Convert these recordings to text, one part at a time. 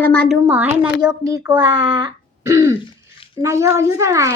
เรามาดูหมอให้นายกดีกว่า นายกอายุเท่าไหร่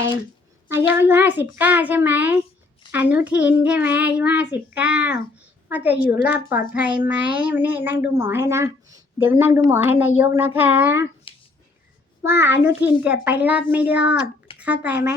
นายกอายุห้าสิบเก้าใช่ไหม อนุทินใช่ไหมอายุห้าสิบเก้าว่าจะอยู่รอดปลอดภัยไหมวันนี้นั่งดูหมอให้นะ เดี๋ยวนั่งดูหมอให้นายกนะคะ ว่าอนุทินจะไปรอดไม่รอด เข้าใจไหม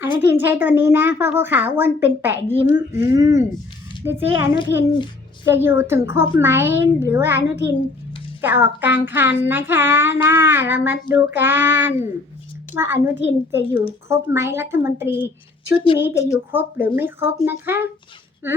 อนุทินใช้ตัวนี้นะ เพราะเขาขาวอ้วนเป็นแปะยิ้ม อืมดูสิอนุทินจะอยู่ถึงครบไหม หรือว่าอนุทิน จะออกกลางคันนะคะน่าเรามาดูกัน ว่าอนุทินจะอยู่ครบไหมรัฐมนตรี ชุดนี้จะอยู่ครบหรือไม่ครบนะคะ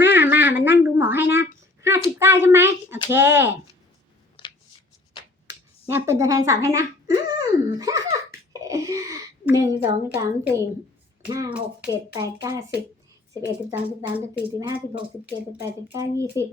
มามามานั่งดูหมอให้นะห้าสิบเก้าใช่ไหมโอเคเนี่ยเป็นตัวแทนสอบให้นะอืมหนึ่งสองสามสี่ห้าหกเจ็ดแปดเก้าสิบ สิบเอ็ดสิบสองสิบสามสิบสี่สิบห้าสิบหกสิบเจ็ดสิบแปดสิบเก้ายี่สิบ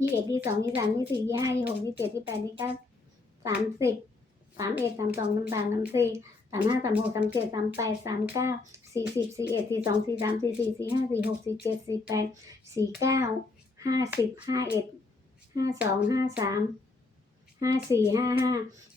ยี่เอ็ดยี่สองยี่สามยี่สี่ยี่ห้ายี่หกยี่เจ็ดยี่แปดยี่เก้าสามสิบสามเอ็ดสามสองสามสามสามสี่สามห้าสามหกสามเจ็ดสามแปดสามเก้าสี่สิบสี่เอ็ดสี่สองสี่สามสี่สี่สี่ห้าสี่หกสี่เจ็ดสี่แปดสี่เก้าห้าสิบห้าเอ็ดห้าสองห้าสามห้าสี่ห้าห้า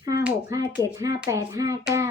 ห้าหกห้าเจ็ดห้าแปดห้าเก้า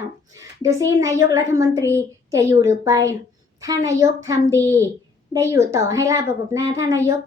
ดูซินายกรัฐมนตรีจะอยู่หรือไป ถ้านายกทำดี ได้อยู่ต่อให้ลาบประกบหน้าถ้านายก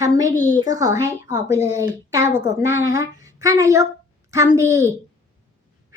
ทำไม่ดีก็ขอให้ออกไปเลยก้าวประกบหน้านะคะ ถ้านายกทำดี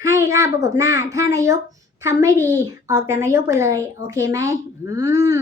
ให้ลาบประกบหน้า ถ้านายกทำไม่ดีออกจากนายกไปเลย โอเคไหมอืม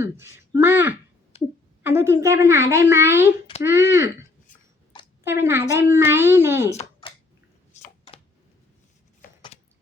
มาอนุทินแก้ปัญหาได้ไหมอืมแก้ปัญหาได้ไหมเนี่ย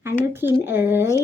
อนุทินเอ๋ย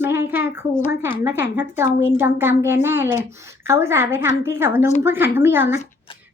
ไม่ให้ค่าครูพระขันพระขันเขาจองเวรจองกรรมแกแน่เลยเขาอุตส่าห์ไปทำที่เขาพนมพระขันเขาไม่ยอมนะ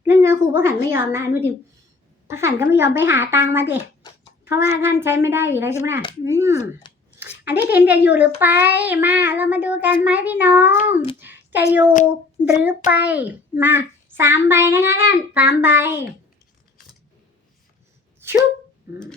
เรื่องเงินครูพระขันไม่ยอมนะอนุทินพระขันก็ไม่ยอมไปหาตังค์มาดิเพราะว่าท่านใช้ไม่ได้อยู่แล้วใช่ไหมล่ะอืมอนุทินจะอยู่หรือไปมา เรามาดูกันไหมพี่น้อง จะอยู่หรือไป มาสามใบนะคะท่านสามใบชุบม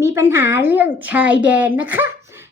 มีปัญหาเรื่องชายแดนนะคะ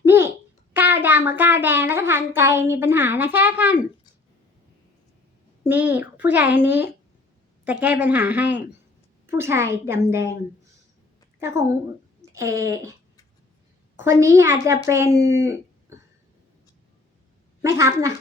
นี่ก้าวดำกับก้าวแดงแล้วก็ทางไกลมีปัญหานะคะท่าน นี่ผู้ชายคนนี้ จะแก้ปัญหาให้ ผู้ชายดำแดง ก็คงเอคนนี้อาจจะเป็นไม่ทับนะ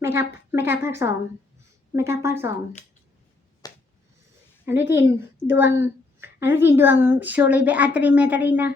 ไม่ทับไม่ทับภาคสองไม่ทับภาคสองอนุทินดวงอนุทินดวงโชลิเบอัตริเมตรินะ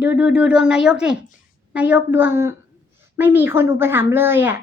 ดูดูดูดวงนายกสินายกดวงไม่มีคนอุปถัมภ์เลยอะ่ะ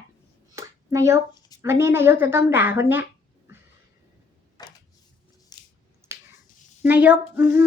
นายก วันนี้นายกจะต้องด่าคนเนี้ยนายก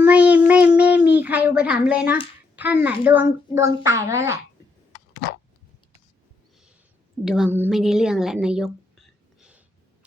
ไม่ไม่ไม่มีใครอุปถัมภ์เลยนะท่านน่ะ ดวงดวงแตกแล้วแหละ ดวงไม่ได้เรื่องแล้วนายก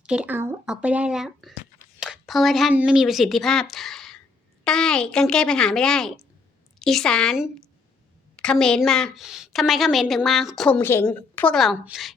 เก็ตเอาออกไปได้แล้ว เพราะว่าท่านไม่มีประสิทธิภาพ ใต้กันแก้ปัญหาไม่ได้ อีสานเขมรมาทำไมเขมรถึงมาข่มเข็งพวกเรา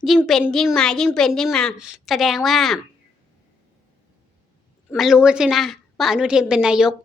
ยิ่งเป็นยิ่งมา ยิ่งเป็นยิ่งมา แสดงว่า มันรู้สินะว่าอนุทินเป็นนายก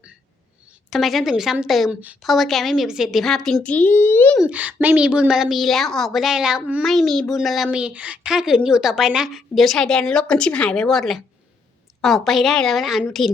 ทำไมฉันถึงซ้ำเติม เพราะว่าแกไม่มีประสิทธิภาพจริงๆ ไม่มีบุญบารมีแล้วออกไปได้แล้ว ไม่มีบุญบารมี ถ้าขืนอยู่ต่อไปนะ เดี๋ยวชายแดนลบกันชิบหายไปวอดเลย ออกไปได้แล้วนะอนุทิน